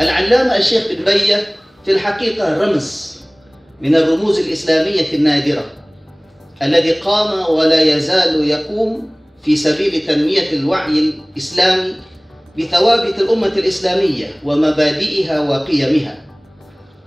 العلامة الشيخ بن بية في الحقيقة رمز من الرموز الإسلامية النادرة الذي قام ولا يزال يقوم في سبيل تنمية الوعي الإسلامي بثوابت الأمة الإسلامية ومبادئها وقيمها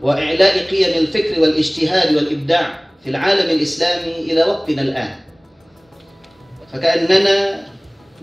وإعلاء قيم الفكر والاجتهاد والإبداع في العالم الإسلامي إلى وقتنا الآن. فكأننا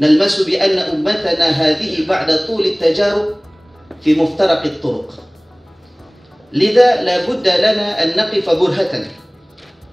نلمس بأن أمتنا هذه بعد طول التجارب في مفترق الطرق. لذا لا بد لنا أن نقف برهة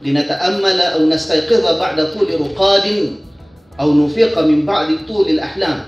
لنتأمل أو نستيقظ بعد طول رقاد أو نفيق من بعد طول الأحلام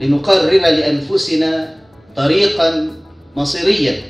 لنقرر لأنفسنا طريقا مصيريا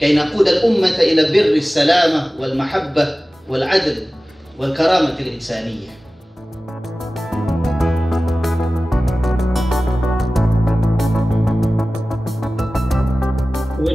كي نقود الأمة إلى بر السلامة والمحبة والعدل والكرامة الإنسانية.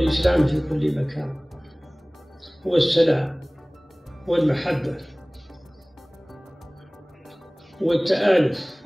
الإسلام في كل مكان. هو السلام والمحبة والتآلف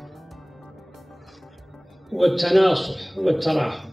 والتناصح والتراحم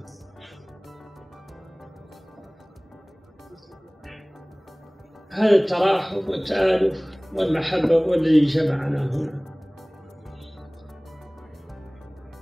هذا التراحم والتآلف والمحبة هو الذي جمعنا هنا.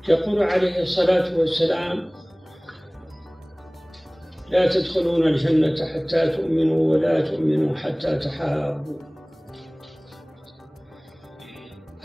يقول عليه الصلاة والسلام لا تدخلون الجنة حتى تؤمنوا ولا تؤمنوا حتى تحابوا.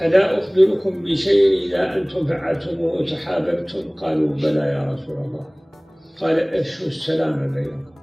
ألا أخبركم بشيء إذا أنتم فعلتموه وتحاببتم؟ قالوا بلى يا رسول الله. قال أفشوا السلام بينكم.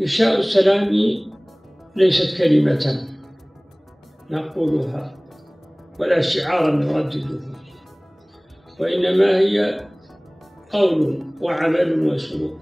إفشاء السلام ليست كلمة نقولها ولا شعارا نردده وإنما هي قول وعمل وسلوك.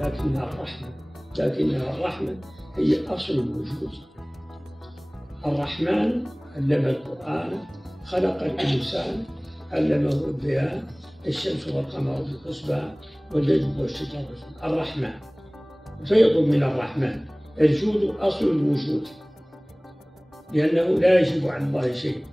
لكنها الرحمة لكنها الرحمة هي أصل الوجود. الرحمن علم القرآن خلق الإنسان علمه البيان الشمس والقمر بالحسبان والليل والشتاء الرحمن. فيض من الرحمن. الجود أصل الوجود. لأنه لا يجب عن الله شيء.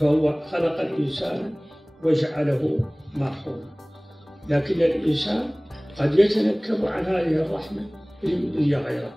فهو خلق الإنسان وجعله مرحوما لكن الإنسان قد يتنكر عن هذه الرحمة ليؤذي غيره.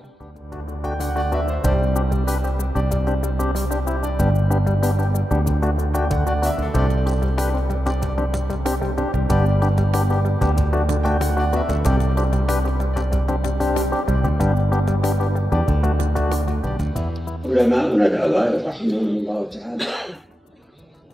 علماؤنا الأوائل رحمهم الله تعالى.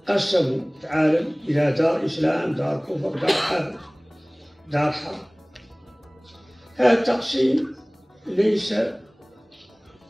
قسموا العالم إلى دار إسلام دار كفر دار حرب دار حرب. هذا التقسيم ليس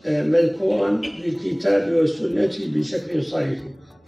مذكورا في الكتاب والسنة بشكل صريح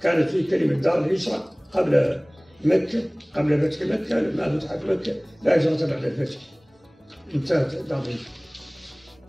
كانت في كلمة دار الهجرة قبل مكة قبل فتح مكة لما فتحت مكة لا هجرة بعد الفتح. انتهت دار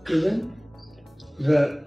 الهجرة. إذا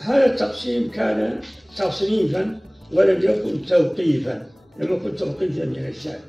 هذا التقسيم كان تصنيفا ولم يكن توقيفا لم يكن توقيفا من الشارع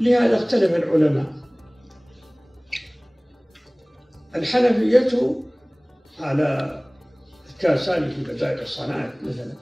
لهذا اختلف العلماء. الحنفية على الكاساني في بدائل الصنائع مثلا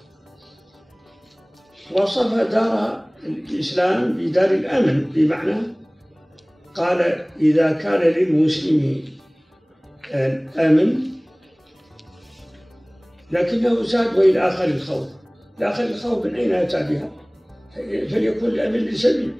وصف دار الإسلام بدار الأمن بمعنى قال إذا كان للمسلمين أمن لكنه زاد وإلى آخر الخوف. لآخر الخوف من أين أتى بها؟ فليكون الأمن لسبيل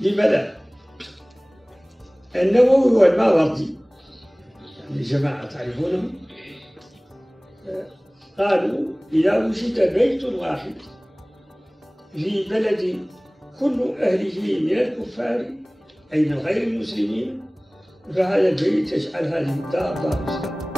لماذا؟ النووي والماوردي يعني جماعة تعرفونهم؟ قالوا إذا وجد بيت واحد في بلد كل أهله من الكفار أي من غير المسلمين فهذا البيت يجعل هذه الدار دار إسلام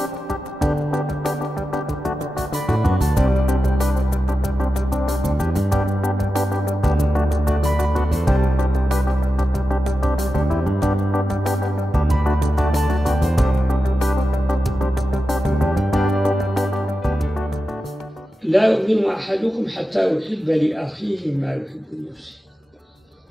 لا يؤمن أحدكم حتى يحب لأخيه ما يحب لنفسه.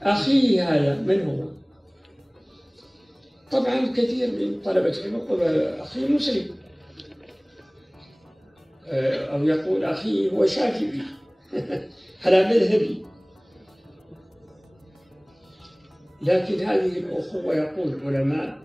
أخيه هذا من هو؟ طبعا كثير من طلبة العلم يقول أخي مسلم. آه، أو يقول أخي هو شافعي. على مذهبي. لكن هذه الأخوة يقول العلماء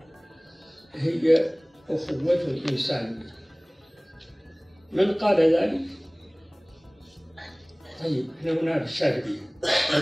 هي أخوة إنسانية من قال ذلك؟ طيب إحنا هنا الشافعية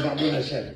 بعضنا شافعي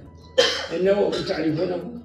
النووي تعرفونه؟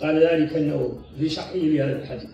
قال ذلك النووي في شرحه لهذا الحديث.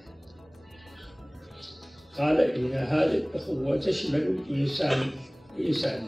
قال إن هذه الأخوة تشمل الإنسان إنسان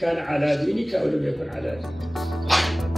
كان على دينك أو لم يكن على دينك؟